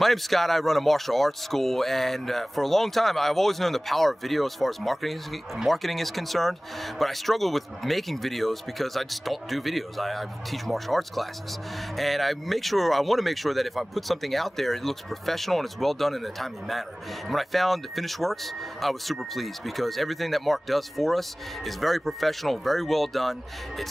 My name's Scot. I run a martial arts school, and uh, for a long time, I've always known the power of video as far as marketing is, marketing is concerned. But I struggle with making videos because I just don't do videos. I, I teach martial arts classes, and I make sure I want to make sure that if I put something out there, it looks professional and it's well done in a timely manner. And when I found the Finished Works, I was super pleased because everything that Mark does for us is very professional, very well done. It's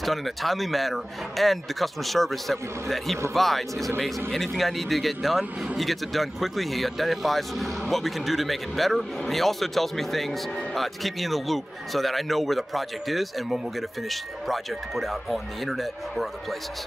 done in a timely manner, and the customer service that we that he provides is amazing. Anything I need to get done, he gets it done quickly. He identifies what we can do to make it better, and he also tells me things uh, to keep me in the loop so that I know where the project is and when we'll get a finished project to put out on the internet or other places.